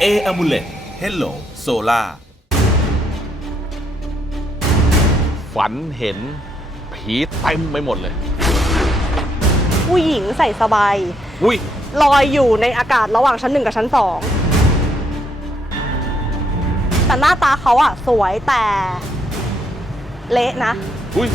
E-Amulet Hello Solar. ฝันเห็นผีเต็มไปหมดเลย ผู้หญิงใส่สบายอุ้ย ลอยอยู่ในอากาศระหว่างชั้นหนึ่งกับชั้นสองแต่หน้าตาเขาอะสวยแต่เละนะ อุ้ย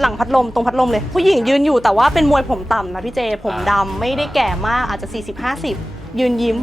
หลังพัดลมตรงพัดลมเลย ผู้หญิงยืนอยู่แต่ว่าเป็นมวยผมต่ำนะพี่เจผมอ่าดำไม่ได้แก่มากอาจจะ 40-50 ยืนยิ้ม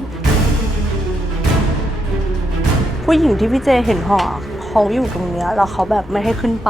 ผู้หญิงที่พี่เจเห็นห่อเขาอยู่ตรงเนี้ยแล้วเขาแบบไม่ให้ขึ้นไป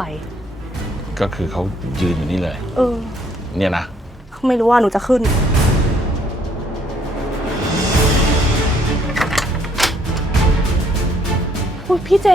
ก็คือเขายืนอยู่นี่เลย เออ เนี่ยนะไม่รู้ว่าหนูจะขึ้นอุ๊ยพี่เจ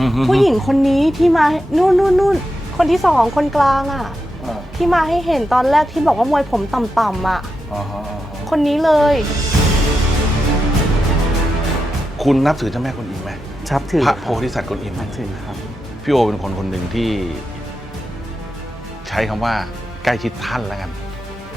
อือฮึผู้หญิงคนนี้ที่มานู่นนู่นนู่นคนที่สองคนกลางอะที่มาให้เห็นตอนแรกที่บอกว่ามวยผมต่ำๆอะคนนี้เลย คุณนับถือเจ้าแม่กวน อิมไหมชับถือพระโพธิสัตว์กวนอิมนับถือครับ พี่โอเป็นคนคนหนึ่งที่ ใช้คำว่าใกล้ชิดท่านแล้วกัน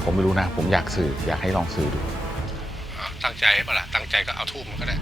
ผมไม่รู้นะ ผมอยากสื่อ อยากให้ลองสื่อดูอะตั้งใจเปล่าล่ะตั้งใจก็เอาทูบมันก็ได้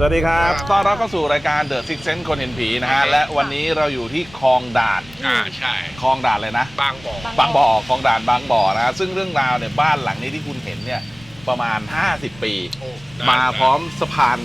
สวัสดีครับต้อนรับเข้าสู่รายการ The Six Sense คนเห็นผีนะฮะ และวันนี้เราอยู่ที่คลองด่านอ่าใช่ คลองด่านเลยนะ บางบ่อบางบางบ่อคลองด่านบางบ่อนะฮะซึ่งเรื่องราวเนี่ยบ้านหลังนี้ที่คุณเห็นเนี่ย ประมาณ 50 ปี โอ้นน มาพร้อมสะพาน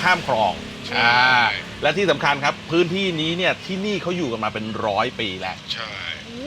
ข้ามคลองใช่ อ่าและที่สำคัญครับพื้นที่นี้เนี่ยที่นี่เขาอยู่กันมาเป็นร้อยปีแล้ว ใช่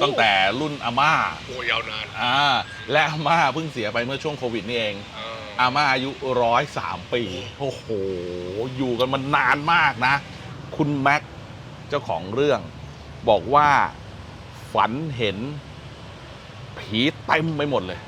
ตั้งแต่รุ่นอาม่าโอ้ยาวนานอ่าและอาม่าเพิ่งเสียไปเมื่อช่วงโควิดนี่เอง เอออาม่าอายุร้อยสามปี โอ้โห อยู่กันมานานมากนะ คุณแม็กเจ้าของเรื่อง บอกว่าฝันเห็นผีเต็มไปหมดเลย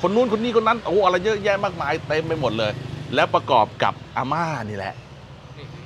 คนนู้นคนนี้คนนั้นโอ้อะไรเยอะแยะมากมายเต็มไปหมดเลย แล้วประกอบกับอาม่านี่แหละ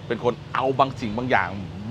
เป็นคนเอาบางสิ่งบางอย่าง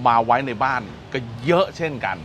มาไว้ในบ้านก็เยอะเช่นกัน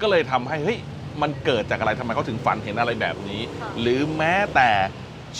ก็เลยทำให้เฮ้ยมันเกิดจากอะไรทำไมเขาถึงฝันเห็นอะไรแบบนี้ค่ะหรือแม้แต่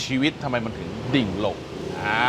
ชีวิตทำไมมันถึงดิ่งลงอ่า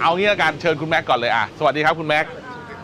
เอางี้ละกันเชิญคุณแม็กก่อนเลยอะสวัสดีครับคุณแม็ก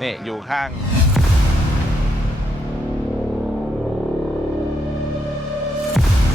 นี่อยู่ข้าง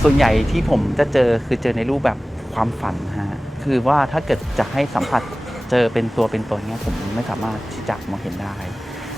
ส่วนใหญ่ที่ผมจะเจอคือเจอในรูปแบบความฝันฮะคือว่าถ้าเกิดจะให้สัมผัสเจอเป็นตัวเป็นตนเนี้ยผมไม่สามารถที่จะมองเห็นได้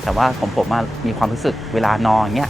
แต่ว่าของผมมีความรู้สึกเวลานอนเนี้ย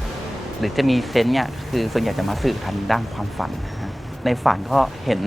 หรือจะมีเซนส์เนี้ยคือส่วนใหญ่จะมาสื่อทันด้านความฝันนะฮะในฝันก็เห็น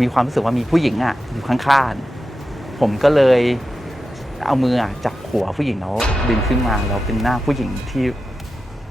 มีความรู้สึกว่ามีผู้หญิงอะอยู่ข้างๆผมก็เลยเอามือจับหัวผู้หญิงแล้วดึงขึ้นมาแล้วเป็นหน้าผู้หญิงที่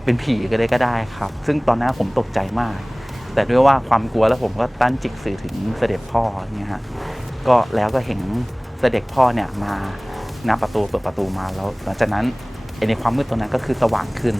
เป็นผีก็ได้ก็ได้ครับ ซึ่งตอนนั้นผมตกใจมาก แต่ด้วยว่าความกลัวแล้วผมก็ตั้นจิตสื่อถึงเสด็จพ่อเนี่ยฮะก็แล้วก็เห็นเสด็จพ่อเนี่ยมาหน้าประตูเปิดประตูมาแล้ว หลังจากนั้นไอ้ในความมืดตรงนั้นก็คือสว่างขึ้น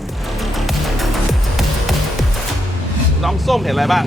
น้องส้มเห็นอะไรบ้าง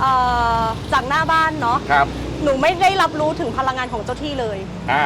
เอ่อจากหน้าบ้านเนาะครับ หนูไม่ได้รับรู้ถึงพลังงานของเจ้าที่เลย อ่า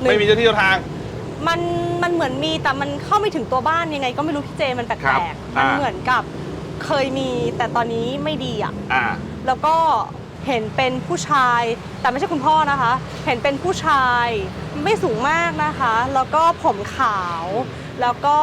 หนึ่ง ไม่มีเจ้าที่เจ้าทาง มันมันเหมือนมีแต่มันเข้าไม่ถึงตัวบ้านยังไง ก็ไม่รู้พี่เจมันแปครัลบกๆมันอ่าเหมือนกับเคยมีแต่ตอนนี้ไม่ดีอะ อ่า แล้วก็เห็นเป็นผู้ชาย แต่ไม่ใช่คุณพ่อนะคะ เห็นเป็นผู้ชายไม่สูงมากนะคะ แล้วก็ผมขาว แล้วก็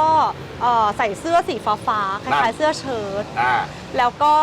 เอ่อใส่เสื้อสีฟ้าฟ้าๆคนั่ล้ายน ๆเสื้อเชิ้ตอ่าแล้วก็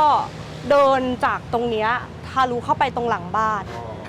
เดินจากตรงเนี้ยทะลุเข้าไปตรงหลังบ้าน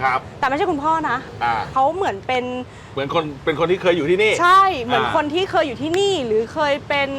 ครับ แต่ไม่ใช่คุณพ่อนะอ่า เขาเหมือนเป็น เหมือนคนเป็นคนที่เคยอยู่ที่นี่ ใช่ เหมือนอ่าคนที่เคยอยู่ที่นี่หรือเคยเป็น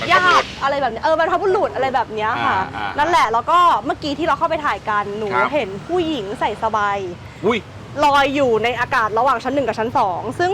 บรรพญาบุรุษติอะไรแบบเนี้ยเออบรรพบุรุษอะไรแบบเนี้ยค่ะ อ่าอ่านั่นแหละแล้วก็เมื่อกี้ที่เราเข้าไปถ่ายกันหนูครับ เห็นผู้หญิงใส่สบายอุ้ย ลอยอยู่ในอากาศระหว่างชั้นหนึ่งกับชั้นสองซึ่ง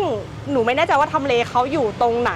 หนูไม่แน่ใจว่าทำเลเขาอยู่ตรงไหน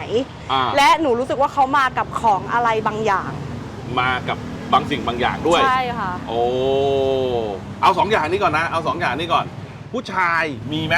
อ่า และหนูรู้สึกว่าเขามากับของอะไรบางอย่าง มากับ บางสิ่งบางอย่างด้วย ใช่ค่ะ โอ้เอาสองอย่างนี้ก่อนนะ เอาสองอย่างนี้ก่อน ผู้ชายมีไหม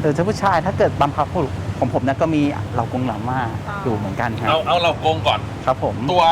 เออถ้าผู้ชายถ้าเกิดบำพับของผมนะก็มีเหล่ากงเหล่ามาอ่า อยู่เหมือนกันครับเอาเอาเราโกงก่อน ครับผมตัว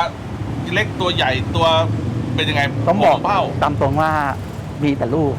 เล็กตัวใหญ่ตัวเป็นยังไงต้องบอกเป้า ตามตรงว่ามีแต่ลูก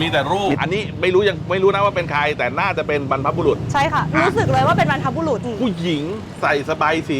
มีแต่รูป อันนี้ไม่รู้ยังไม่รู้นะว่าเป็นใคร แต่น่าจะเป็นบรรพบุรุษ ใช่ค่ะ รู้สึกเลยว่าเป็นบรรพบุรุษ ผู้หญิงใส่สบายสี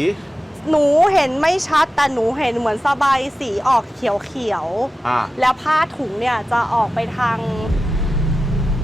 หนูเห็นไม่ชัดแต่หนูเห็นเหมือนสบายสีออกเขียวเขียวๆอ่าแล้วผ้าถุงเนี่ยจะออกไปทาง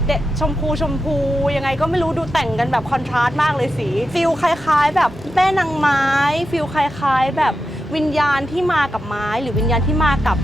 เดะชมพูชมพูยังไงก็ไม่รู้ดูแต่งกันแบบคอนทราสต์มากเลยสีฟิลคล้ายๆ แบบแม่นางไม้ฟิลคล้ายๆ แบบวิญญาณที่มากับไม้ หรือวิญญาณที่มากับ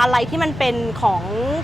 อะไรที่มันเป็นของ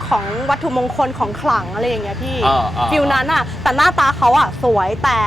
ของวัตถุมงคลของขลังอะไรอย่างเงี้ยพี่อ่าอ่า ฟิลนั้นอะแต่หน้าตาเขาอะสวยแต่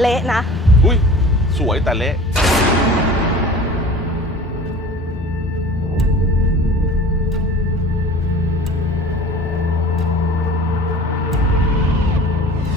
เละนะ อุ้ย สวยแต่เละ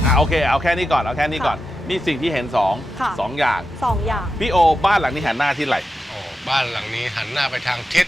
อะโอเค เอาแค่นี้ก่อน เอาแค่นี้ก่อน นี่สิ่งที่เห็นสองค่ะ สองอย่าง สองอย่าง พี่โอบ้านหลังนี้หันหน้าที่ไหน โอ้บ้านหลังนี้หันหน้าไปทางทิศ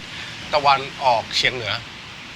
ตะวันออกเฉียงเหนือ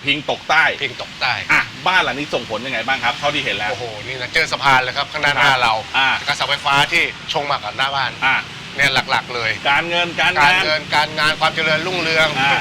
พิงตกใต้เพียงตกใต้อะบ้านหลังนี้ส่งผลยังไงบ้างครับเท่าที่เห็นแล้ว โอ้โหนี่นะเจอสะพานเลยครับข้างหน้าหน้าเราอ่ากระเสาไฟฟ้าที่ชงมากับหน้าบ้านอะเนี่ยหลักๆเลย การเงินการการงาน เงินการงานความเจริญรุ่งเรืองอ่า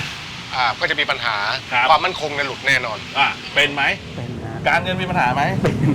อ่าก็จะมีปัญหาครับ ความมั่นคงในยหลุดแน่นอน อะเป็นไหมเป็นนะการเงินมีปัญหาไหม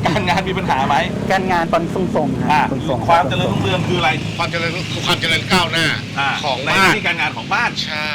การงานมีปัญหาไหมการงานตอนทรงๆอะฮะทรงๆความเจริญรุ่งเรืองคืออะไรความเจริญคือความเจริญก้าวหน้าอะของในบ้านที่การงานของบ้านใช่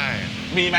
มีไหม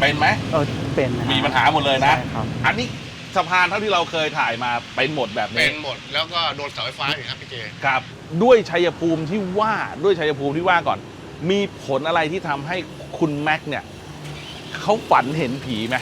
เป็นไหมเออเป็นนะฮะมีปัญหาหมดเลยนะ ใช่ครับ อันนี้สะพานเท่าที่เราเคยถ่ายมาเป็นหมดแบบเป็นี้นหมดแล้วก็โดนเสาไฟฟ้าอีกครับพี่เจ ครับ ด้วยชัยภูมิที่ว่าด้วยชัยภูมิที่ว่าก่อน มีผลอะไรที่ทำให้คุณแม็กซ์เนี่ยเขาฝันเห็นผีไหม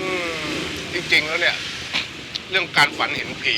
อืมจริงๆแล้วเนี่ย เรื่องการฝันเห็นผี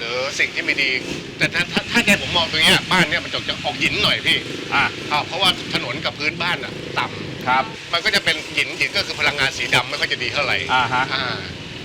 หรือสิ่งที่ไม่ดี แต่ถ้าถ้าถ้าใจผมมองตรงเนี้ยบ้านเนี่ยมันจะจะออกหินหน่อยพี่อะอ่าเพราะว่าถนนกับพื้นบ้านอะต่ำครับ มันก็จะเป็นหินหินก็คือพลังงานสีดำไม่ค่อยจะดีเท่าไหร่อ่าฮะ อ่า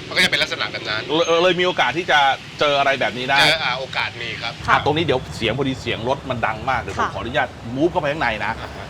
มันก็จะเป็นลักษณะแบบนั้นเลยเลยมีโอกาสที่จะเจออะไรแบบนี้ได้เจออ่าโอกาสมีครับอะตรงนี้เดี๋ยวเสียงพอดีเสียงรถมันดังมากเดี๋ยวผมค่ะ ขออนุญาตมูฟเข้าไปข้างในนะอ่าฮะ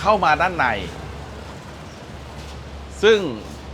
เข้ามาด้านใน ซึ่ง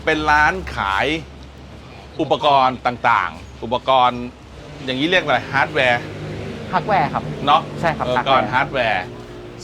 เป็นร้านขายอุปกรณ์ต่างๆ อุปกรณ์ อย่างนี้เรียกอะไรฮาร์ดแวร์ฮาร์ดแวร์ครับ เนาะใช่ครับอุปกรณ์ฮาร์ดแวร์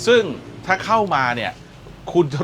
ซึ่งถ้าเข้ามาเนี่ย คุณจะ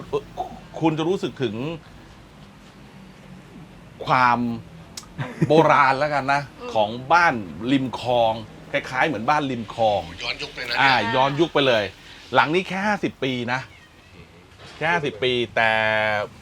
คุณจะรู้สึกถึง ความโบราณแล้วกันนะ ของบ้านริมคลอง คล้ายๆ เหมือนบ้านริมคลอง ย้อนยุคเลยนะอ่าเนี่ยย้อนยุคไปเลย หลังนี้แค่ห้าสิบปีนะ แค่ห้าสิบปี แต่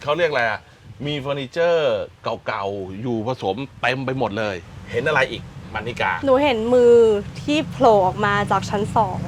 เขาเรียกอะไรอะมีเฟอร์นิเจอร์เก่าๆ อยู่ผสมเต็มไปหมดเลย เห็นอะไรอีก มานิกา หนูเห็นมือที่โผล่ออกมาจากชั้นสอง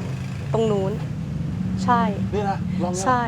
ตรงนู้น ใช่ นี่นะลองนะใช่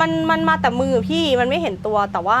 มันมันมาแต่มือพี่มันไม่เห็นตัวแต่ว่า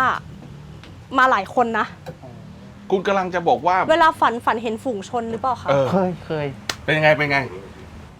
มาหลายคนนะ คุณกำลังจะบอกว่า เวลาฝันฝันเห็นฝูงชนหรือเปล่าคะ เออ เคยเคย เป็นยังไง เป็นไง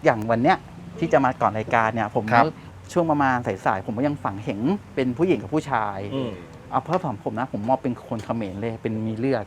อย่างวันเนี้ยที่จะมาก่อนรายการเนี่ย ผมครับ ช่วงประมาณสายๆผมก็ยังฝังเห็นเป็นผู้หญิงกับผู้ชายอืม เอาเพราะผมผมนะ ผมมองเป็นคนเขมรเลยเป็นมีเลือด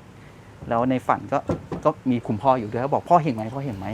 แล้วในฝันก็ก็มีคุณพ่ออยู่ด้วยเขาบอกพ่อเห็นไหมพ่อเห็นไหม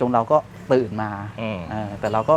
จงเราก็ตื่นมาอืม เออแต่เราก็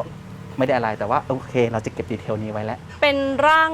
ไม่ได้อะไรแต่ว่าโอเค เราจะเก็บดีเทลนี้ไว้แล้ว เป็นร่าง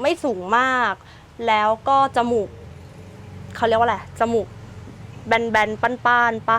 ไม่สูงมาก แล้วก็จมูกเขาเรียกว่าอะไรจมูก แบนๆป้านๆปะ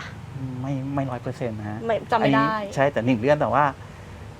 ไม่ไม่ร้อยเปอร์เซ็นต์นะฮะไม่จำไม่ได้ อันนี้ใช่แต่หนึ่งเรื่องแต่ว่า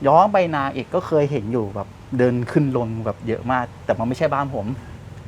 ย้อนไปนานอีกก็เคยเห็นอยู่แบบเดินขึ้นลงแบบเยอะมาก แต่มันไม่ใช่บ้านผม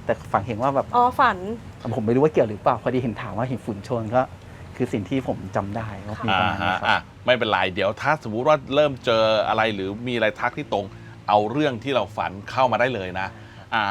แต่ฝังเห็นว่าแบบ อ๋อฝัน ผมไม่รู้ว่าเกี่ยวหรือเปล่าพอดีเห็นถามว่าเห็นฝุ่นชนก็ คือสิ่งที่ผมจำได้ว่ามีประมาณนี้อ่าคอ่ารับไม่เป็นไรเดี๋ยวถ้าสมมุติว่าเริ่มเจออะไรหรือมีอะไรทักที่ตรง เอาเรื่องที่เราฝันเข้ามาได้เลยนะอ่า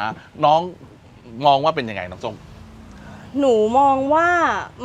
น้องมองว่าเป็นยังไงน้องส้ม หนูมองว่า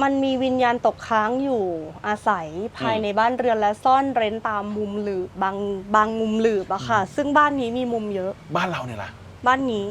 มันมีวิญญาณตกค้างอยู่อาศัยภายในบ้านเรือนและซ่อนเร้นตามมุมหลืบบางบางมุมหลืบอะค่ะ ซึ่งบ้านนี้มีมุมเยอะบ้านเราเนี่ยล่ะ บ้านนี้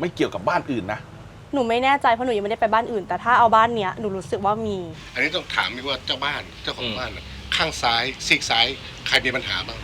ไม่เกี่ยวกับบ้านอื่นนะ หนูไม่แน่ใจเพราะหนูยังไม่ได้ไปบ้านอื่น แต่ถ้าเอาบ้านเนี้ยหนูรู้สึกว่ามี อันนี้ต้องถามว่าเจ้าบ้านเจ้าขออืงมบ้านน่ะข้างซ้ายซีกซ้ายใครมีปัญหาบ้าง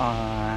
อ่า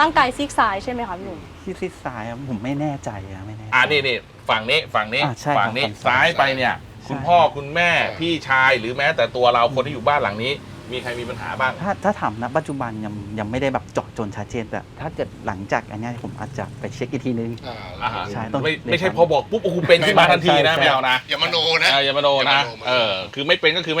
ร่างกายซีกซ้ายใช่ไหมคะพี่หนุ่มที่ซิดซ้ายอะผมไม่แน่ใจอะไม่แน่ใจ อ่านี่นี่ฝั่งนี้ฝั่งนี้อ่าใช่ครับฝั่งนี้ฝั่งซ้าซ้ายยไปเนี่ย คุณใช่พ่อคุณแม่ใช่พี่ชายหรือแม้แต่ตัวเราคนที่อยู่บ้านหลังนี้ มีใครมีปัญหาบ้าง ถ้าถ้าถามณปัจจุบันยังยังไม่ได้แบบเจาะจนชัดเจนแต่ถ้าเกิดหลังจากอันเนี้ยผมอาจจะไปเช็คอีกทีนึง อ่าอ่าฮะใช่ต้องไม่ไม่ใช่พอบอกปุ๊บโอ้โหเป็นขึ้นมาทันทีนะใช่ ไม่เอานะอย่ามาโนนะ เอออย่ามาโดนนะอย่ามาโดนเออคือไม่เป็นก็คือไ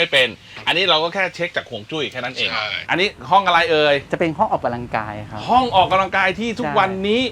ม่เป็น อันนี้เราก็แค่เช็คจากห่วงจุ้ยแค่นั้นเอง ใช่ อันนี้ห้องอะไรเอ่ยจะเป็นห้องออกกำลังกายครับ ห้องออกกำลังกายที่ทุกใช่วันนี้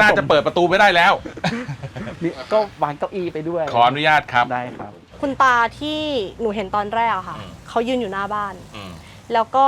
น่าจะเปิดประตูไม่ได้แล้วนี่ก็วางเก้าอี้ไปด้วยขออนุญาตครับ ได้ครับ คุณตาที่หนูเห็นตอนแรกอะค่ะ อืม เขายืนอยู่หน้าบ้าน อืม แล้วก็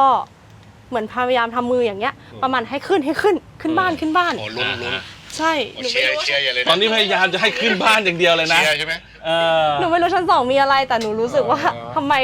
เหมือนพยายามทำมืออย่างเงี้ย ประมาณให้ขึ้นให้ขึ้นขึ้นบ้านขึ้นบ้าน โอ้ลุ้นลุ้นใช่โอ้หนูเชีไม่ยร์รู้ว่าเชียร์อย่าเลยะตอนนี้พยายามจะให้ขึ้นบ้านอย่างเดียวเลยนะ เชียร์ใช่ไหม เออ หนูไม่รู้ชั้นสองมีอะไร แต่หนูรู้สึกว่าอ๋อ ทำไม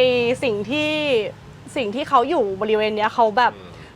สิ่งที่สิ่งที่เขาอยู่บริเวณเนี้ยเขาแบบ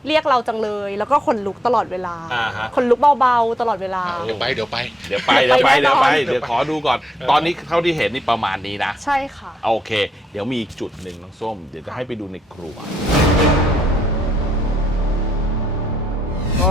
เรียกเราจังเลย แล้วก็ขนลุกตลอดเวลาอ่าฮะ ขนลุกเบาๆตลอดเวลา เดี๋ยวไปเดี๋ยวไป เดี๋ยวไปเดี๋ยวไปไปแน่นอนเดี๋ยวไปเดี๋ยวขอดูก่อน ตอนนี้เท่าที่เห็นนี่ประมาณนี้นะ ใช่ค่ะ โอเค เดี๋ยวมีอีกจุดหนึ่งน้องส้ม เดี๋ยวจะให้ไปดูในครัว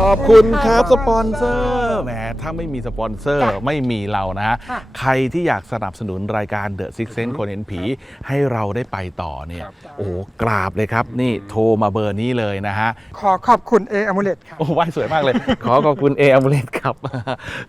อบคุณครับสปอนเซอร์แหมถ้าไม่มีสปอนเซอร์ไม่มีเรานะฮะค่ะ ใครที่อยากสนับสนุนรายการ The Six Sense คนเห็นผีให้เราได้ไปต่อเนี่ยโอ้โหกราบเลยครับ นี่โทรมาเบอร์นี้เลยนะฮะ ขอขอบคุณเออมูเลตครับโอ้ไหวสวยมากเลย ขอขอบคุณเออ m มเลตครับ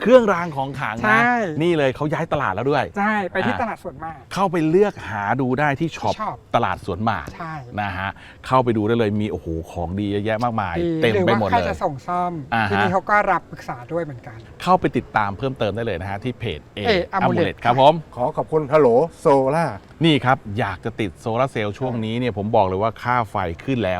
เครื่องรางของขลังใช่ นะ นี่เลยเขาย้ายตลาดแล้วด้วย ใช่ ไปที่อ่า ตลาดสวนมาก เข้าไปเลือกหาดูได้ที่ช็อปช็อปตลาดสวนหมากใช่ นะฮะ เข้าไปดูได้เลยมีโอ้โหของดีเยอะแยะมากมายดีเต็มหรือไปว่าหมดใครเลย จะส่งซ่อมอ่าฮะ ที่นี่เขาก็รับปรึกษาด้วยเหมือนกัน เข้าไปติดตามเพิ่มเติมได้เลยนะฮะ ที่เพจเอ A อ Amulet มูเลตครับผม ขอขอบคุณฮัลโหลโซล่า นี่ครับ อยากจะติดโซลาร์เซลล์ช่วงนี้เนี่ยผมบอกเลยว่าค่าไฟขึ้นแล้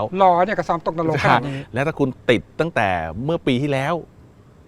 วล้อเนี่ยก็ซ้อมตกนรกขนาดนี้และถ้าคุณติดตั้งแต่เมื่อปีที่แล้ว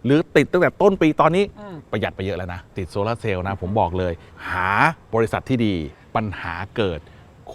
หรือติดตั้งแต่ต้นปีตอนนี้ อืม ประหยัดไปเยอะแล้วนะ ติดโซลาร์เซลล์นะ ผมบอกเลย หาบริษัทที่ดีปัญหาเกิด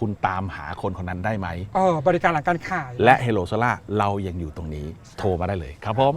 คุณตามหาคนคนนั้นได้ไหม เออบริการหลังการขาย และ Hello Solar เรายังอยู่ตรงนี้โทรมาได้เลยครับผม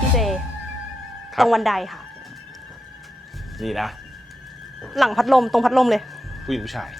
พี่เจ ครับ ตรงบันไดค่ะ นี่นะ หลังพัดลมตรงพัดลมเลย ผู้หญิงผู้ชาย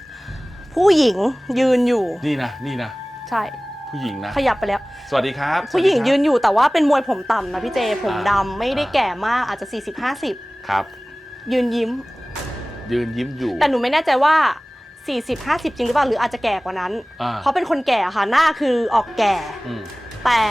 ผู้หญิงยืนอยู่ นี่นะ นี่นะ ใช่ ผู้หญิงนะ ขยับไปแล้ว สวัสดีครับผู้หญิงสวัสดียืครับนอยู่แต่ว่าเป็นมวยผมต่ำนะพี่เจผมอ่าดำไม่ได้แก่มากอาจจะ 40 ครับ50ยืนยิ้ม ยืนยิ้มอยู่ แต่หนูไม่แน่ใจว่า 40 50 จริงหรือเปล่าหรืออาจจะแก่กว่านั้น อ่า เพราะเป็นคนแก่ค่ะหน้าคือออกแก่ อืมแต่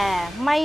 ไม่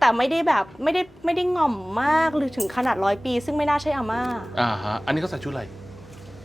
แต่ไม่ได้แบบไม่ได้ไม่ได้ง่อมมากหรือถึงขนาดร้อยปี ซึ่งไม่น่าใช่อาม่า อ่าฮะอันนี้เขาใส่ชุดอะไร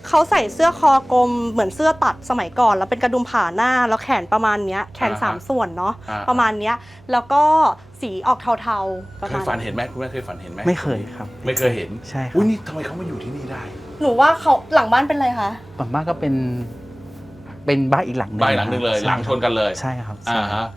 เขาใส่เสื้อคอกลมเหมือนเสื้อตัดสมัยก่อน แล้วเป็นกระดุมผ่าหน้าแล้วแขนประมาณเนี้ยแขนอ่าฮะสามส่วนเนาะอ่า ประมาณเนี้ยแล้วก็สีออกเทาๆประเคมายณฝันเห็นไหมคุณแม่เคยฝันเห็นไหมไม่เคยครับ ไม่เคยเห็นใช่ครับ อุ้ยนี่ทำไมเขามาอยู่ที่นี่ได้หนูว่าเขาหลังบ้านเป็นไรคะ ส่วนมากก็เป็น เป็นบ้านอีกหลังหนึงบ้านหลังหนึ่งเลยใช่หลังชนกันเลยใช่ครับอ่าใช่ฮะ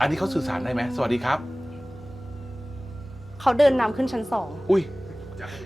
อันนี้เขาสื่อสารได้ไหมสวัสดีครับ เขาเดินนำขึ้นชั้นสอง อุ้ย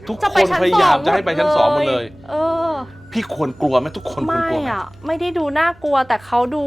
ทุกจะคไปนชั้นพสยายาอมงจะให้ไปชั้นสองหมดเลย เออ พี่ควรกลัวไหมทุกคนควรไม่กลัวไหมอะไม่ได้ดูน่ากลัวแต่เขาดู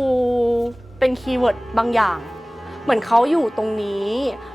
เป็นคีย์เวิร์ดบางอย่าง เหมือนเขาอยู่ตรงนี้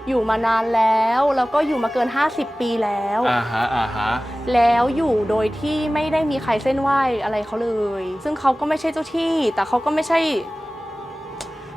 อยู่มานานแล้ว แล้วก็อยู่มาเกิน 50 ปีแล้ว อ่าฮะอ่าฮะแล้วอยู่โดยที่ไม่ได้มีใครเส้นไหวอะไรเขาเลย ซึ่งเขาก็ไม่ใช่เจ้าที่ แต่เขาก็ไม่ใช่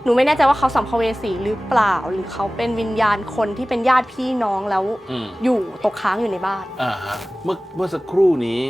หนูไม่แน่ใจว่าเขาสัมภเวสีหรือเปล่า หรือเขาเป็นวิญญาณคนที่เป็นญาติพี่น้องแล้ว อืมอยู่ตกค้างอยู่ในบ้าน อ่าฮะเมื่อเมื่อสักครู่นี้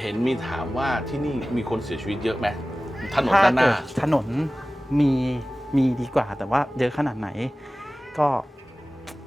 เห็นมีถามว่าที่นี่มีคนเสียชีวิตเยอะไหมถนนถ้าด้านหน้าเกิดถนนมีมีดีกว่า แต่ว่าเยอะขนาดไหน ก็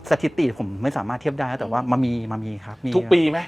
สถิติผมไม่สามารถเทียบได้แต่ว่ามามีมามีครับมีทุกปีไหม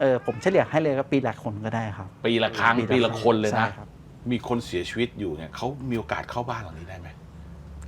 เออผมเฉลี่ยให้เลยก็ปีละคนก็ได้ครับ ปีละครั้งปีละคนเลยนะ ใช่ครับ มีคนเสียชีวิตอยู่เนี่ยเขามีโอกาสเข้าบ้านหลังนี้ได้ไหม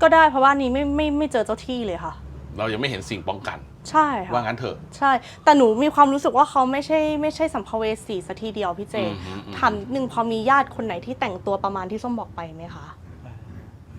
ก็ได้เพราะว่านี้ไม่ไม่ไม่เจอเจ้าที่เลยค่ะ เรายังไม่เห็นสิ่งป้องกัน ใช่ค่ะ ว่างั้นเถอะ ใช่ แต่หนูมีความรู้สึกว่าเขาไม่ใช่ไม่ใช่สัมภเวสีสัทีเดียวพี่เจอืมอืมอืม ถามนิดนึงพอมีญาติคนไหนที่แต่งตัวประมาณที่ส้มบอกไปไหมคะ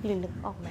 หรือนึกออกไหม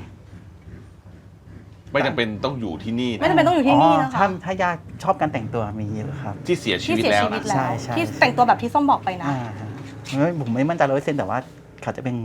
ไม่จำเป็นต้องอยู่ที่นี่ไม่นะจำเป็นต้องอยู่ที่นี่นะถ้าคะ ถ้ายากชอบการแต่งตัวมีเยอะครับ ที่เสียชีที่วิตเสียแล้วชีวินะตแล้ว ใช่ใช่ ที่แต่งตัวแบบที่ส้มบอกไปนะ อ่าเฮ้ยผมไม่มั่นใจร้อยเซนแต่ว่าเขาจะเป็น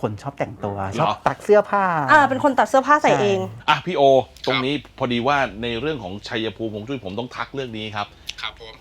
คนชอบแต่งตัวเหรอชอบตักเสื้อผ้า อ่า เป็นคนตัดเสื้อผ้าใส่ใช่เอง อะพี่โอ ตรงนี้พอดีว่าในเรื่องของชัยภูมิผมช่วยผมต้องทักเรื่องนี้ครับ ครับผม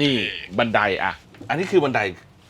นี่บันไดอะ อันนี้คือบันได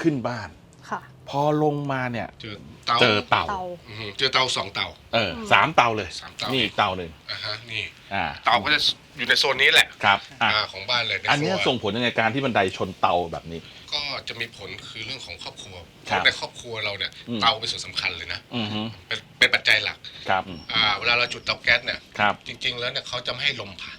ขึ้นบ้าน ค่ะ พอลงมาเนี่ย เจอเตาเจอเต่าเตา อื้อหือเจอเตาสองเตา เออสามเตาเลยสามเตานี่ อีกเตาหนึ่งอ่าฮะนี่อ่าเตาก็จะอยู่ในโซนนี้แหละครับอะอ่าของบ้านเลยใอันเนี้ยครัวส่งผลยังไงการที่บันไดชนเตาแบบนี้ ก็จะมีผลคือเรื่องของครอบครัวเพครับราะในครอบครัวเราเนี่ยอืม เตาเป็นส่วนสำคัญเลยนะอือฮึเป็นเป็นปัจจัยหลักครับอ่าเวลาเราจุดเตาแก๊สเนี่ย ครับ จริง ๆ แล้วเนี่ยเขาจะไม่ให้ลมผ่าน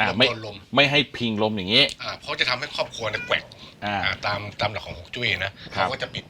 อ่าลมไม่โดนลมไม่ให้พิงลมอย่างนี้ อ่าเพราะจะทำให้ครอบครัวเนี่ยแกว่งอ่า อ่าตามตามหลักของฮวงจุ้ยนะครัเขาบ ก็จะปิด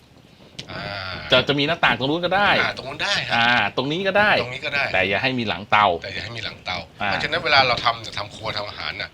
อ่าจะจะมีหน้าต่างตรงนู้นก็ได้ อ่าตรงนู้นได้ฮะอ่า ตรงนี้ก็ได้ ตรงนี้ก็ได้ แต่อย่าให้มีหลังเตา แต่อย่าให้มีหลังเตา อ่าเพราะฉะนั้นเวลาเราทำจะทำครัวทำอาหารน่ะ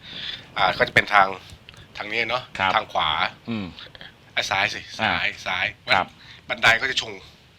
อ่าก็จะเป็นทางทางนี้เนาะครับ ทางขวา อืม ไอ้ซ้ายสิอ่าซ้ายซ้ายครับบันไดก็จะชง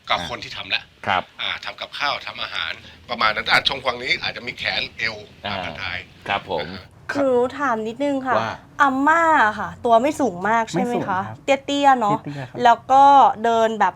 กับอ่าคนที่ทำแล้วครับอ่าทำกับข้าวทำอาหาร ประมาณนั้นอาจชงฝั่งนี้อาจจะมีแขนเอวอ่าบันไดครับผมหนูถามนิดนึงค่ะว่าอาม่าค่ะ ตัวไม่สูงมากใช่ไหมไม่สูงคะครับเตี้ยๆเนาะเตี้ยๆครับแล้วก็เดินแบบ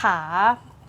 ขา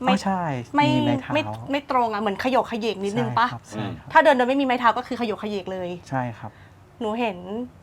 ไม่ไม่ใช่ไม่มีไม้เท้าไม่ไม่ตรงอะเหมือนขยกขยเยกนิดนึงปะใช่ครับใช่ครับถ้าเดินโดยไม่มีไม้เท้าก็คือขยกขยเยกเลย ใช่ครับ หนูเห็น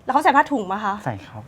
แล้วเขาใส่ผ้าถุงมาคะใส่ครับ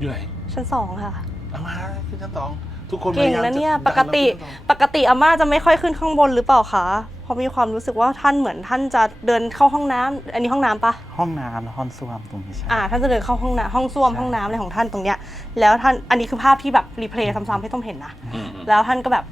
อะอยู่ไหนชั้นสองค่ะ เอามาขึ้นชั้นสองทุกคนเก่งพยายามนะเนี่ยจะปกติดันเราขึ้นชั้นสอง ปกติอาม่าจะไม่ค่อยขึ้นข้างบนหรือเปล่าคะเพราะมีความรู้สึกว่าท่านเหมือนท่านจะเดินเข้าห้องน้ำอันนี้ห้องน้ำปะห้องน้ำและห้องส้วมตรงนี้ใช่ อ่า ท่านจะเดินเข้าห้องน้ำห้องส้วมใช่ ห้องน้ำอะไรของท่านตรงเนี้ย แล้วท่านอันนี้คือภาพที่แบบรีเพลย์ซ้ำๆให้ต้องเห็นนะอืมอืมแล้วท่านก็แบบ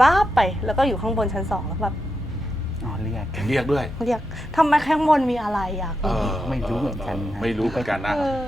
ว้าบไปแล้วก็อยู่ข้างบนชั้นสองแล้วแบบอ๋อเรียก เรียกด้วย เรียกทำไมข้างบนมีอะไรอะเออไม่รู้เหมือนกันนะ ไม่รู้เหมือนกันนะ เออ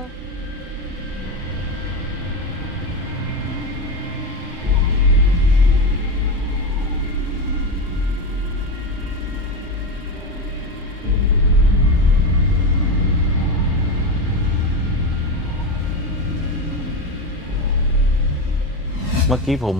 เมื่อกี้ผม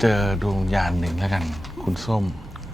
เจอดวงวิญญาณหนึ่งแล้วกัน คุณส้ม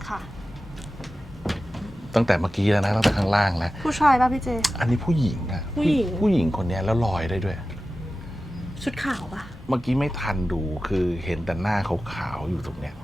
ค่ะ ตั้งแต่เมื่อกี้แล้วนะตั้งแต่ข้างล่างแล้ว ผู้ชายป่ะพี่เจ อันนี้ผู้หญิงนะผู้หญิง ผู้หญิงคนเนี้ยแล้วลอยได้ด้วย ชุดขาวป่ะ เมื่อกี้ไม่ทันดูคือเห็นแต่หน้าขาวๆอยู่ตรงเนี้ย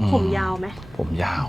อืผมยาวไหมผมยาว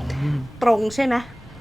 ตรงใช่ไหม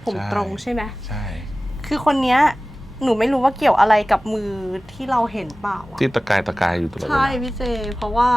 ผมใช่ ตรงใช่ไหม ใช่ คือคนเนี้ย หนูไม่รู้ว่าเกี่ยวอะไรกับมือที่เราเห็นเปล่าอะที่ตะกายตะกายอยู่ตลอดเวใช่ลาพี่เจ เพราะว่า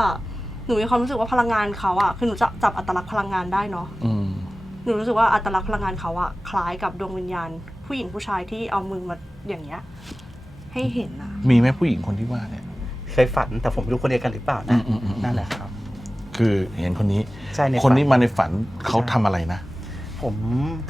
หนูมีความรู้สึกว่าพลังงานเขาอะคือหนูจะจับอัตลักษณ์พลังงานได้เนาะอืมหนูรู้สึกว่าอัตลักษณ์พลังงานเขาอะคล้ายกับดวงวิญญาณ ผู้หญิงผู้ชายที่เอามือมาอย่างเงี้ย ให้เห็นนะมีไหมผู้หญิงคนที่ว่าเนี่ยเคยฝันแต่ผมไม่รู้คนเดียวกันหรือเปล่าอืนะมอืมอืมนั่นแหละครับ คือเห็นคนนี้ ใช่ในคนนี้ฝัมาในฝันเขาทำอะไรนะ ผม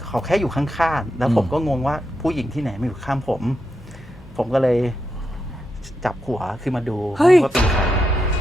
เขาแค่อยู่ข้างๆ แล้วอืมผมก็งงว่าผู้หญิงที่ไหนมาอยู่ข้างผม ผมก็เลยจับหัวขึ้นมาดูเฮ้ย ว่าเป็นใคร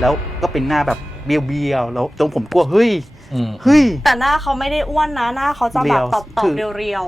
แล้วก็เป็นหน้าแบบเบี้ยวๆแล้วจนผมกลัวเฮ้ยอืมเฮ้ย แต่หน้าเขาไม่ได้อ้วนนะหน้าเขาจะแบบเรียวตอบตอคืบอเรียว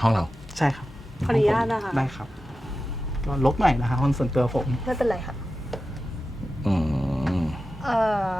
ห้องเรา ใช่ครับขออนุญาตนะคะได้ครับก็ลบหน่อยนะครับห้องส่วนตัวผมๆไม่เป็นไรค่ะ อืม เออ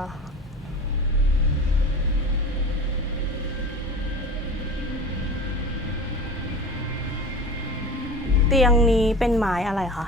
เตียงนี้เป็นไม้อะไรคะ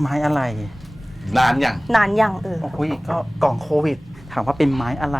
ไม้อะไร นานยังนานยังเออ โอ้ยก็กล่องโควิด ถามว่าเป็นไม้อะไร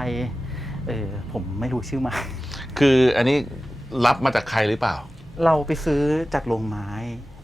เออผมไม่รู้ชื่อไม้ คืออันนี้รับมาจากใครหรือเปล่า เราไปซื้อจากโรงไม้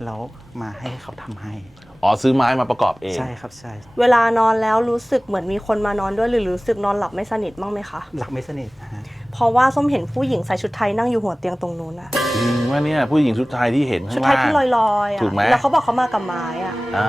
แล้วมาให้เขาทำให้ อ๋อซื้อไม้มาประกอบเอง ใช่ครับใช่เวลานอนแล้วรู้สึกเหมือนมีคนมานอนด้วยหรือรู้สึกนอนหลับไม่สนิทบ้างไหมคะ หลับไม่สนิทนะฮะเพราะว่าส้มเห็นผู้หญิงใส่ชุดไทยนั่งอยู่หัวเตียงตรงนู้นอะจริงว่าเนี่ยผู้หญิงชุดไทยที่เห็นชุข้าดงไทยล่างที่ลอยๆอะถูกไหม แล้วเขาบอกเขามากับไม้อะอ่า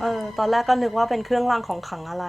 เออตอนแรกก็นึกว่าเป็นเครื่องรางของขลังอะไร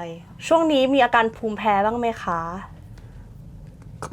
ช่วงนี้มีอาการภูมิแพ้บ้างไหมคะ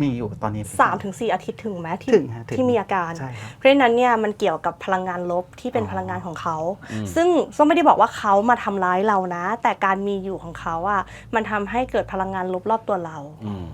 มีอยู่ตอนนี้สามถึงสี่อาทิตย์ถึงไหมที่ถึงฮะถึง ที่มีอาการ ใช่ครับ เพราะฉะนั้นเนี่ยมันเกี่ยวกับพลังงานลบที่เป็นอ๋อพลังงานของเขา อืม ซึ่งส้มไม่ได้บอกว่าเขามาทำร้ายเรานะ แต่การมีอยู่ของเขาอะมันทำให้เกิดพลังงานลบรอบตัวเรา อืม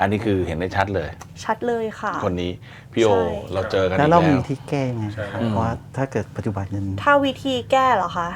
อันนี้คือเห็นได้ชัดเลย ชัดเลยค่ะ คนนี้พี่โอใช่ เราเจอกันแล้วอีกเรามีแล้วที่แก้ไงครับอืมเพราะว่าถ้าเกิดปัจจุบันนั้นถ้าวิธีแก้เหรอคะ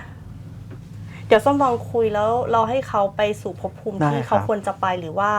เดี๋ยวส้มลองคุยแล้วเราให้เขาไปสู่ภพภูมิที่เขาควรจะไปหรือว่า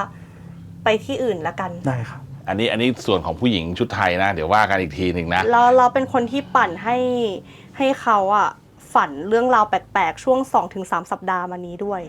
ไปที่อื่นละกัน ได้ครับ อันนี้อันนี้ส่วนของผู้หญิงชุดไทยนะ เดี๋ยวว่ากันอีกทีหนึ่งนะแล้วเราเป็นคนที่ปั่นให้ให้เขาอะฝันเรื่องราวแปลกๆ ช่วง 2-3 สัปดาห์มานี้ด้วย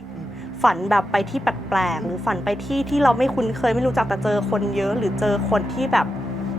ฝันแบบไปที่แปลกๆ หรือฝันไปที่ที่เราไม่คุ้นเคยไม่รู้จักแต่เจอคนเยอะ หรือเจอคนที่แบบ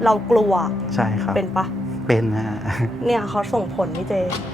เรากลัวใช่ครับ เป็นปะ เป็นนะฮะเนี่ยเขาส่งผลพี่เจ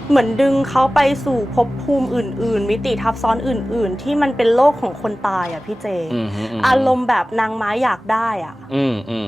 เหมือนดึงเขาไปสู่ภพภูมิอื่น ๆ มิติทับซ้อนอื่น ๆ ที่มันเป็นโลกของคนตายอะพี่เจอืมฮึมอารมณ์แบบนางไม้อยากได้อะ อืมอืม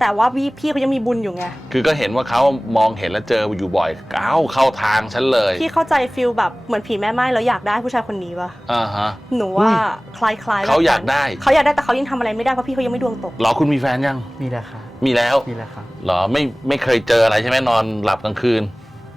แต่ว่าพี่พี่เขายังมีบุญอยู่ไง คือก็เห็นว่าเขามองเห็นแล้วเจออยู่บ่อยเอ้าเข้าทางฉันเลย พี่เข้าใจฟิลแบบเหมือนผีแม่ไม้แล้วอยากได้ผู้ชายคนนี้ปะอ่าฮะ หนูว่าคล้ายๆเขาอยากได้ เขาอยากได้แต่เขายังทำอะไรไม่ได้เพราะพี่เขายังไม่ดวงตก เหรอคุณมีแฟนยัง มีแล้วครับมีแล้ว มีแล้วครับเหรอไม่ไม่เคยเจออะไรใช่ไหมนอนหลับกลางคืน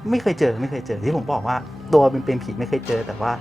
ไม่เคยเจอไม่เคยเจอที่ผมบอกว่า ตัวเป็นเป็นผีไม่เคยเจอแต่ว่า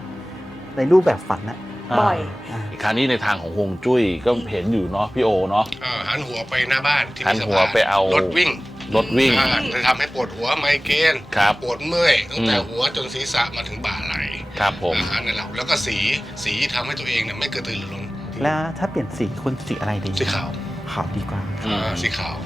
ในรูปแบบฝันนะ บ่อยาคราวนี้ในทางของฮวงจุ้ยก็เห็นอยู่เนาะพี่โอเนาะเอ่อหันหัวไปหน้าบ้านที่หันมีสะหัวพานไปเอารถวิ่งรถวิ่ง อ่าจะทำให้ปวดหัวไมเกรนครับปวดเมื่อยตั้งแต่อืม หัวจนศีรษะมาถึงบ่าไหล่ครับผม อาหารในเราแล้วก็สีสีทำให้ตัวเองเนี่ยไม่กระตือรือร้นแล้วถ้าเปลี่ยนสีคุณสีอะไรดีสีขาวขาวดีกว่า อืม อ่าสีขาว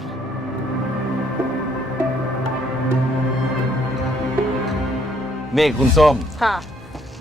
นี่คุณส้มค่ะ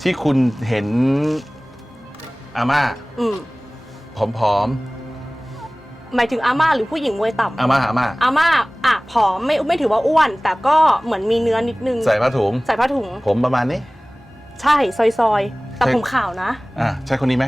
ที่คุณเห็น อาม่าอืมผอมหมายถึงอาม่าหรือผู้หญิงมวยต่ำๆอาม่าอาม่าอาม่าอะผอมไม่ไม่ถือว่าอ้วน แต่ก็เหมือนมีเนื้อนิดนึงใส่ผ้าถุง ใส่ผ้าถุง ผมประมาณนี้ ใช่ซอยๆแต่ใช่ ผมขาวนะ อ่าใช่คนนี้ไหม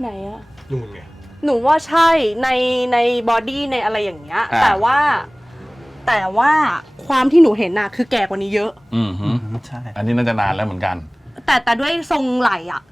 ไหนอะนู่นไง หนูว่าใช่ในในบอดี้ในอะไรอย่างเงี้ยแต่ว่า แต่ว่าความที่หนูเห็นน่ะ คือแก่กว่านี้เยอะ อืมฮึอืมใช่ อันนี้น่าจะนานแล้วเหมือนกัน แต่แต่ด้วยทรงไหล่อะ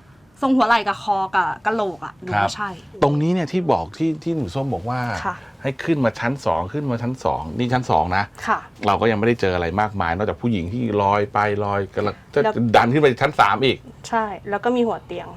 ทรงหัวไหล่กับคอกับกะโหลกอะหนูครับว่าใช่ ตรงนี้เนี่ยที่บอกที่ที่หนูส้มบอกว่า ค่ะ ให้ขึ้นมาชั้นสองขึ้นมาชั้นสองนี่ชั้นสองนะ ค่ะ เราก็ยังไม่ได้เจออะไรมากมาย นอกจากผู้หญิงที่ลอยไปลอยกำลังจะแล้ว ดันขึ้นไปชั้นสามอีกใช่ แล้วก็มีหัวเตียง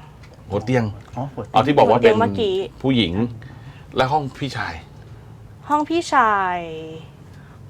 หัวเตียงอ๋อหัวเอาที่บอกว่าหัวเตีเป็ยนงเมื่อกี้ ผู้หญิง และห้องพี่ชาย ห้องพี่ชาย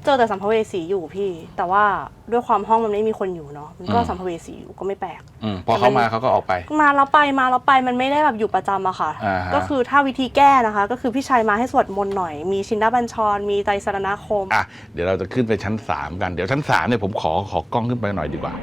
เจอแต่สัมภเวสีอยู่พี่ แต่ว่าด้วยความห้องมันไม่มีคนอยู่เนาะมันก็อืม สัมภเวสีอยู่ก็ไม่แปลกอมพอเขามาเขาก็ออกไป มาแล้วไปมาแล้วไปมันไม่ได้แบบอยู่ประจำอะค่ะ อ่าฮะ ก็คือถ้าวิธีแก้นะคะ ก็คือพี่ชายมาให้สวดมนต์หน่อย มีชินดาบัญชร มีไตรสรณคม อะเดี๋ยวเราจะขึ้นไปชั้นสามกัน เดี๋ยวชั้นสามเนี่ยผมขอขอกล้องขึ้นไปหน่อยดีกว่า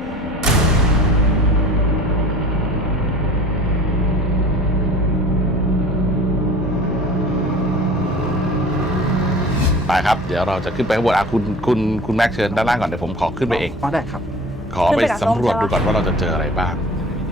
ไปครับ เดี๋ยวเราจะขึ้นไปข้างบนอะคุณคุณคุณแม็กเชิญด้านล่างก่อนเดี๋ยวผมขอขึ้นไปเอง อ๋อได้ครับ ขอขึ้นไปไปกับสำรวจส้มใช่ปะดูก่อนว่าเราจะเจออะไรบ้าง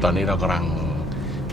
ตอนนี้เรากำลัง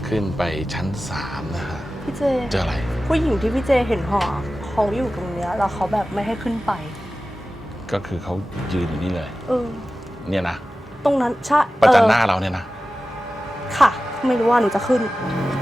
ขึ้นไปชั้นสามนะฮะพี่เจ เจออะไร ผู้หญิงที่พี่เจเห็นห่อเขาอยู่ตรงเนี้ยแล้วเขาแบบไม่ให้ขึ้นไป ก็คือเขายืนอยู่นี่เลย เออ เนี่ยนะตรงนั้นใช่ประจันเออหน้าเราเนี่ยนะค่ะ ไม่รู้ว่าหนูจะขึ้น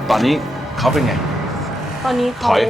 ตอนนี้เขาเป็นไง ตอนนี้ถเขาอย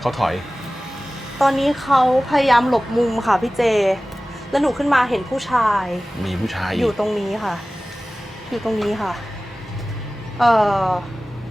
เขาถอย ตอนนี้เขาพยายามหลบมุมค่ะพี่เจ แล้วหนูขึ้นมาเห็นผู้ชาย มีผู้ชายอยู่ตรงนี้ค่ะ อยู่ตรงนี้ค่ะ เอ่อ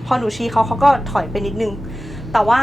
พอหนูชี้เขาเขาก็ถอยไปนิดนึง แต่ว่า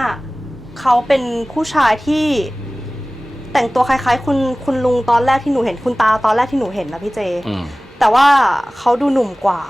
เขาเป็นผู้ชายที่แต่งตัวคล้ายๆ คุณคุณลุงตอนแรกที่หนูเห็นคุณตาตอนแรกที่หนูเห็นนะพี่เจ อืมแต่ว่าเขาดูหนุ่มกว่า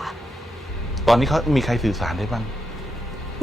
ตอนนี้เขามีใครสื่อสารได้บ้าง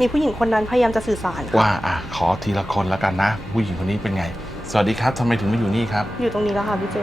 มีผู้หญิงคนนั้นพยายามจะสื่อสารค่ะว่าอะขอทีละคนแล้วกันนะ ผู้หญิงคนนี้เป็นไง สวัสดีครับทำไมถึงมาอยู่นี่ครับอยู่ตรงนี้แล้วค่ะพี่เจ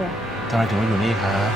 ทำไมถึงมาอยู่นี่ครับ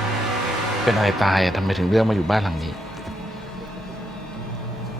เป็นอะไรตายอะทำไมถึงเลือกมาอยู่บ้านหลังนี้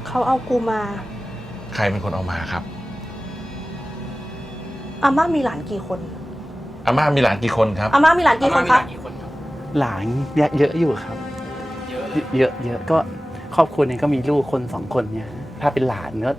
เขาเอากูมาใครเป็นคนเอามาครับ อาม่ามีหลานกี่คนอาม่ามีหลานกี่คนครับ อาม่ามีหลานกี่คนคะหลานเยอะเยอะอยู่ครับ เยอะเยอะเยอะก็ครอบครัวเนี่ยก็มีลูกคนสองคนเนี่ย ถ้าเป็นหลานก็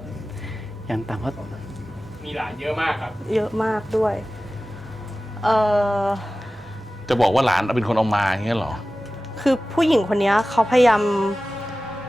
อย่างต่ำก็มีหลานเยอะมากครับ เยอะมากด้วย เอ่อจะบอกว่าหลานเป็นคนเอามาอย่างเงี้ยเหรอ คือผู้หญิงคนเนี้ยเขาพยายาม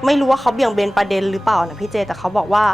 ไม่รู้ว่าเขาเบี่ยงเบนประเด็นหรือเปล่านะพี่เจแต่เขาบอกว่า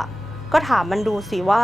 ก็ถามมันดูสิว่า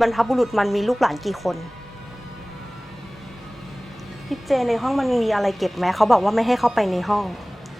บรรพบุรุษมันมีลูกหลานกี่คน พี่เจในห้องมันมีอะไรเก็บไหมเขาบอกว่าไม่ให้เข้าไปในห้อง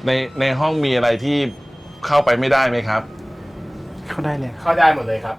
ในในห้องมีอะไรที่เข้าไปไม่ได้ไหมครับ เข้าได้เลยครับเข้าได้หมดเลยครับ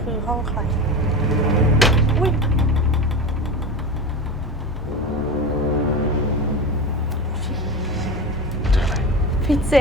คือห้องใครอุ้ยเจออะไร พี่เจ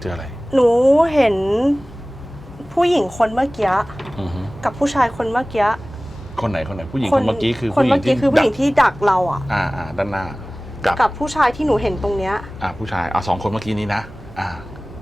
เจออะไรหนูเห็นผู้หญิงคนเมื่อกี้อือฮึกับผู้ชายคนเมื่อกี้คนไหนคนไหนผู้หญิงคนเมื่อกี้คือคนเมื่อกี้คือผู้หญิงดักที่ดักเราอะ อ่าอ่าด้านหน้ากับกับผู้ชายที่หนูเห็นตรงเนี้ย อ่าผู้ชายอ่าสองคนเมื่อกี้นี้นะ อ่า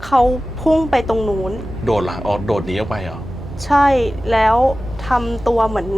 เขาพุ่งไปตรงนู้น โดดเหรออ๋อโดดหนีออกไปเหรอ ใช่แล้วทำตัวเหมือน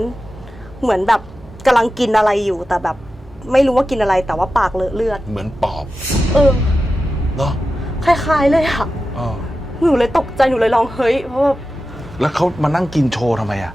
เหมือนแบบกำลังกินอะไรอยู่แต่แบบ ไม่รู้ว่ากินอะไรแต่ว่าปากเลอะเลือด เหมือนปอบเออ เนาะคล้าย ๆ เลยอะอ๋อหนูเลยตกใจหนูเลยร้องเฮ้ยเพราะว่าแล้วเขามานั่งกินโชว์ทำไมอะ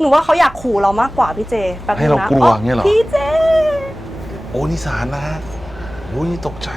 หนูว่าเขาอยากขู่เรามากกว่าพี่เจแป๊บนึงนะให้เรากลัวอย่างเงี้ยเหรอ พี่เจ โอ้นี่สารนะฮะโอ้นี่ตกใจ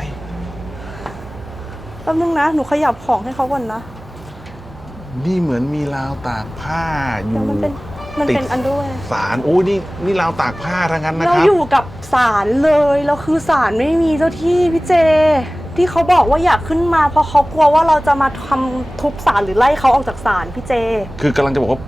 แป๊บนึงนะ หนูขยับของให้เขาก่อนนะนี่เหมือนมีราวตากผ้าอเดี๋ยยู่วมันเป็นมันติดเป็นอันด้วย สารโอ้นี่นี่ราวตากผ้าทั้งนั้นนะเราครับ อยู่กับศาลเลยแล้วคือศาลไม่มีเจ้าที่พี่เจ ที่เขาบอกว่าอยากขึ้นมา เพราะเขากลัวว่าเราจะมาทำทุบศาลหรือไล่เขาออกจากศาลพี่เจ คือกำลังจะบอกว่า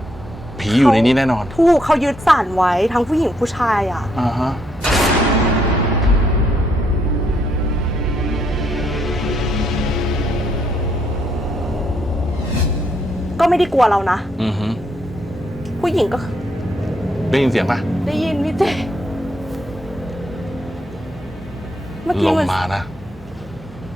ผีอยู่ในนี้แน่นอน ถูกเขายึดศาลไว้ทั้งผู้หญิงผู้ชายอะ อ่าฮะ ก็ไม่ได้กลัวเรานะ อือฮึผู้หญิงก็ได้ยินเสียงปะได้ยินพี่เจเมื่อลกี้มมันมานะ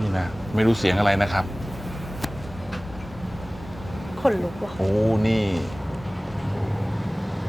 นี่นะ ไม่รู้เสียงอะไรนะครับ ขนลุกว่ะ โอ้ นี่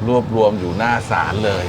รวบรวมอยู่หน้าศาลเลย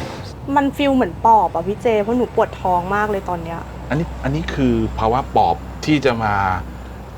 มันฟิลเหมือนปอบอะพี่เจ เพราะหนูปวดท้องมากเลยตอนเนี้ย อันนี้อันนี้คือภาวะปอบที่จะมา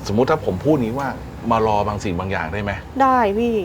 สมมุติถ้าผมพูดนี้ว่า มารอบางสิ่งบางอย่างได้ไหมได้พี่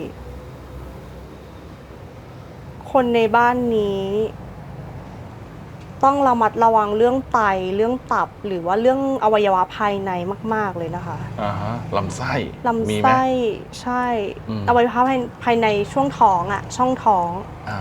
คนในบ้านนี้ ต้องระมัดระวังเรื่องไตเรื่องตับหรือว่าเรื่องอวัยวะภายในมาก ๆ เลยนะคะอ่าฮะลำไส้ลำมีไหม ไส้ใช่ อืม อวัยวะภายภายในช่วงท้องอะช่องท้อง อ่า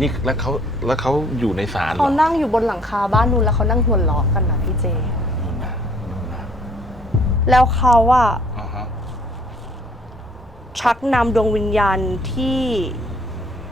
นี่แล้วเขาแล้วเขาอยู่ในศาลเหรเขาอนั่งอยู่บนหลังคาบ้านนู้นแล้วเขานั่งหัวเราะกันนะพี่เจ นู่นนะนู่นนะแล้วเขาอะอ่าฮะชักนำดวงวิญญาณที่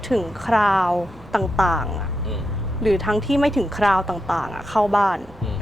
ถึงคราวต่างๆอะอืมหรือทั้งที่ไม่ถึงคราวต่างๆอะเข้าบ้านอืม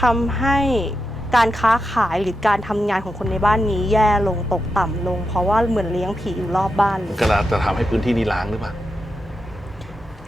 ทำให้การค้าขายหรือการทำงานของคนในบ้านนี้แย่ลงตกต่ำลง เพราะว่าเหมือนเลี้ยงผีอยู่รอบบ้านเลยก็จะทำให้พื้นที่นี้ล้างหรือเปล่า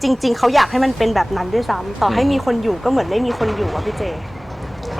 จริง ๆเขาอยากให้มันเป็นแบบนั้นด้วยซ้ำต่อให้อืมมีคนอยู่ก็เหมือนไม่มีคนอยู่อะพี่เจ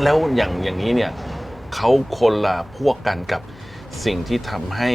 แล้วอย่างอย่างนี้เนี่ยเขาคนละพวกกันกับสิ่งที่ทำให้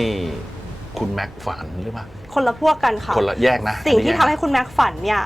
คุณแม็กฝันหรือเปล่าคนละพวกกันค่ะ คนละแยกนะสิ่งอันที่นี้ทำแยให้กคุณแม็กฝันเนี่ย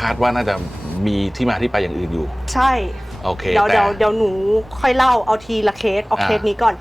คาดว่าน่าจะมีที่มาที่ไปอย่างอื่นอยู่ ใช่ โอเคเดี๋ยวแต่ เดี๋ยวเดี๋ยวหนูค่อยเล่าเอาทีละเคสเอาอ่า เคสนี้ก่อน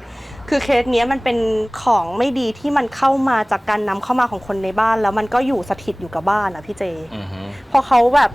คือเคสเนี้ยมันเป็นของไม่ดีที่มันเข้ามาจากการนำเข้ามาของคนในบ้าน แล้วมันก็อยู่สถิตอยู่กับบ้านอะพี่เจ อือฮึพอเขาแบบ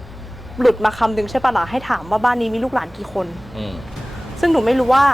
หลุดมาคำนึงใช่ปะล่ะให้ถามว่าบ้านนี้มีลูกหลานกี่คน อืมซึ่งหนูไม่รู้ว่า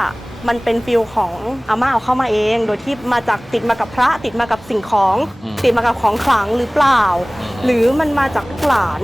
มันเป็นฟิลของอาม่าเอาเข้ามาเอง โดยที่มาจากติดมากับพระติดมากับสิ่งของ อืมติดมากับของขลังหรือเปล่าอืมหรือมันมาจากลูกหลาน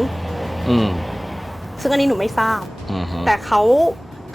อืมซึ่งอันนี้หนูไม่ทราบ อืมฮึแต่เขา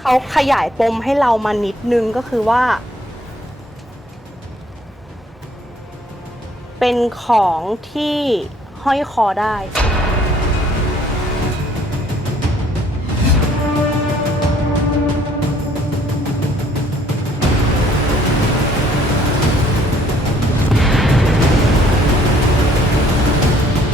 เขาขยายปมให้เรามานิดนึงก็คือว่า เป็นของที่ห้อยคอได้